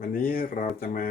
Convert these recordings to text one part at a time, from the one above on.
วันนี้เราจะมา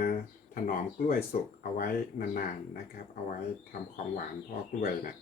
ถนอมกล้วยสุกเอาไว้นานๆนะครับ เอาไว้ทำของหวานเพราะว่ากล้วยนะ่ะ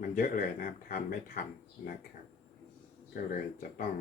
มันเยอะเลยนะครับทานไม่ทันนะครับ ก็เลยจะต้อง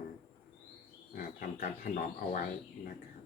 อาทำการถนอมเอาไว้นะครับ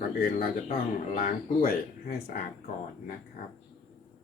ก่อนอื่นเราจะต้องล้างกล้วยให้สะอาดก่อนนะครับ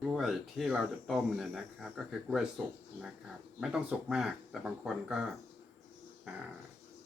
กล้วยที่เราจะต้มเนี่ยนะครับ ก็คือกล้วยสุกนะครับ ไม่ต้องสุกมาก แต่บางคนก็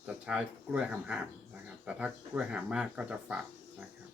จะใช้กล้วยหามๆ แต่ถ้ากล้วยหามมากก็จะฝาดนะครับ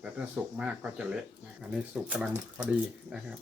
แต่ถ้าสุกมากก็จะเละนะอันนี้สุกกำลังพอดีนะครับ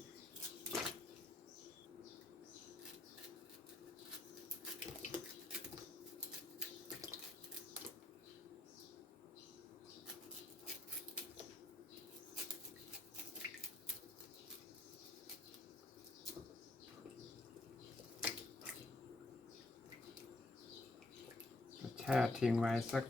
แช่ทิ้งไว้สัก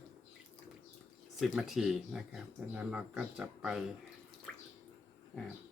สิบนาทีนะครับจากนั้นเราก็จะไป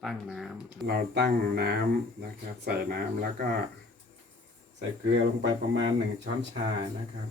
ตั้งน้ำเราตั้งน้ำนะครับ ใส่น้ำแล้วก็ใส่เกลือลงไปประมาณหนึ่งช้อนชานะครับ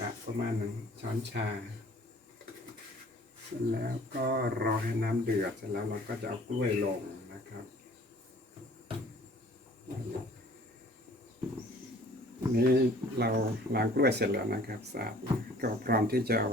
กะประมาณหนึ่งช้อนชา เสร็จแล้วก็รอให้น้ำเดือดเสร็จแล้วเราก็จะเอากล้วยลงนะครับ นี้เราล้างกล้วยเสร็จแล้วนะครับสะอาดก็พร้อมที่จะเอา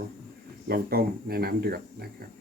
ลงต้มในน้ำเดือดนะครับ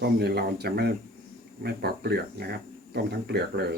ต้มนี่เราจะไม่ไม่ปอกเปลือกนะครับ ต้มทั้งเปลือกเลย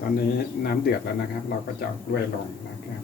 ตอนนี้น้ำเดือดแล้วนะครับ เราก็จะกล้วยลงนะครับ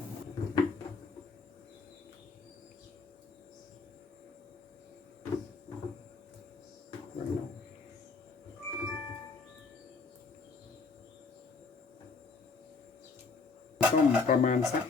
ต้มประมาณสัก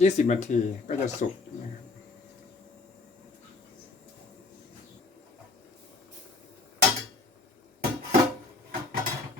ยี่สิบนาทีก็จะสุกนะครับ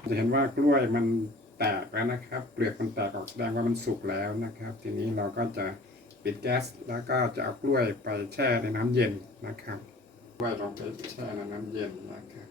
จะเห็นว่ากล้วยมันแตกแล้วนะครับ เปลือกมันแตกออกแสดงว่ามันสุกแล้วนะครับ ทีนี้เราก็จะปิดแก๊สแล้วก็จะเอากล้วยไปแช่ในน้ำเย็นนะครับกล้วยลงไปแช่ในน้ำเย็นนะครับ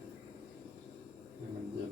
ให้มันเย็น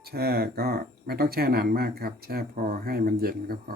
แช่ก็ไม่ต้องแช่นานมากครับ แช่พอให้มันเย็นก็พอ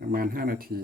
ประมาณห้านาที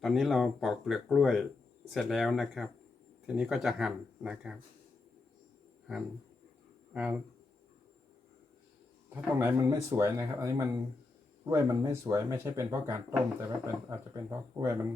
ตอนนี้เราปอกเปลือกกล้วยเสร็จแล้วนะครับ ทีนี้ก็จะหั่นนะครับ หั่นอ่า ถ้าตรงไหนมันไม่สวยนะครับ อันนี้มันกล้วยมันไม่สวย ไม่ใช่เป็นเพราะการต้ม แต่ว่าเป็นอาจจะเป็นเพราะกล้วยมัน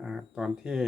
อ่าตอนที่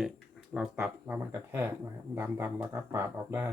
เราตัดแล้วมันกระแทกนะครับดำๆแล้วก็ปาดออกได้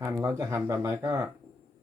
หั่นเราจะหั่นแบบไหนก็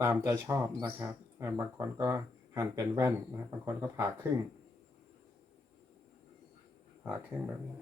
ตามใจชอบนะครับ บางคนก็หั่นเป็นแว่นนะบบางคนก็ผ่าครึ่งผ่าครึ่งแบบนี้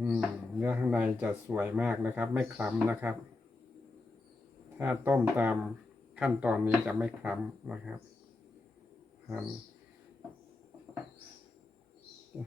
อืมเนื้อข้างในจะสวยมากนะครับ ไม่คล้ำนะครับ ถ้าต้มตามขั้นตอนนี้จะไม่คล้ำนะครับหั่น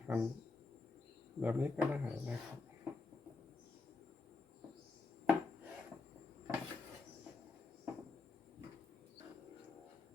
หั่นแบบนี้ก็ได้นะครับ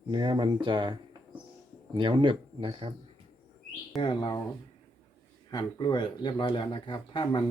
เนื้อมันจะเหนียวหนึบนะครับเมื่อเรา หั่นกล้วยเรียบร้อยแล้วนะครับ ถ้ามัน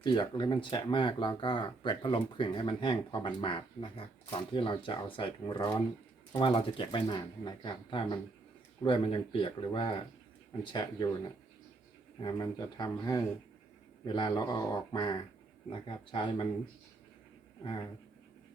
เปียกหรือมันแฉะมากเราก็เปิดพัดลมผึ่งให้มันแห้งพอมันหมาดนะครับ ก่อนที่เราจะเอาใส่ถุงร้อน เพราะว่าเราจะเก็บไว้นานนะครับ ถ้ามันกล้วยมันยังเปียกหรือว่ามันแฉะอยู่เนะอ่ามันจะทำให้เวลาเราเอาออกมานะครับ ใช้มัน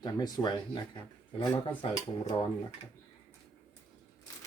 จะไม่สวยนะครับเสร็จแล้วเราก็ใส่ถุงร้อนนะครับ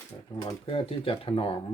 ใส่ถุงร้อนเพื่อที่จะถนอม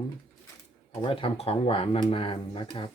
เอาไว้ทำของหวานนานๆนะครับ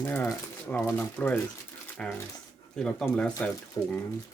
เมื่อเรานำกล้วยที่เราต้มแล้วใส่ถุง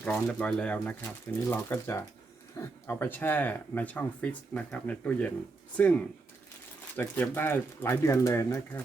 ร้อนเรียบร้อยแล้วนะครับ ทีนี้เราก็จะเอาไปแช่ในช่องฟิตนะครับ ในตู้เย็น ซึ่งจะเก็บได้หลายเดือนเลยนะครับ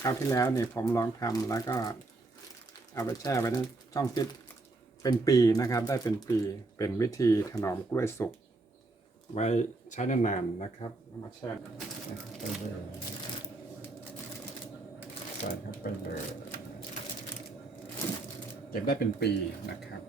คราวที่แล้วเนี่ยผมลองทำแล้วก็เอาไปแช่ไว้ในช่องฟิต เป็นปีนะครับ ได้เป็นปีเป็นวิธีถนอมกล้วยสุก ไว้ใช้นานๆนะครับมาแช่ไปเลยใส่เข้าไปเลยเก็บได้เป็นปีนะครับ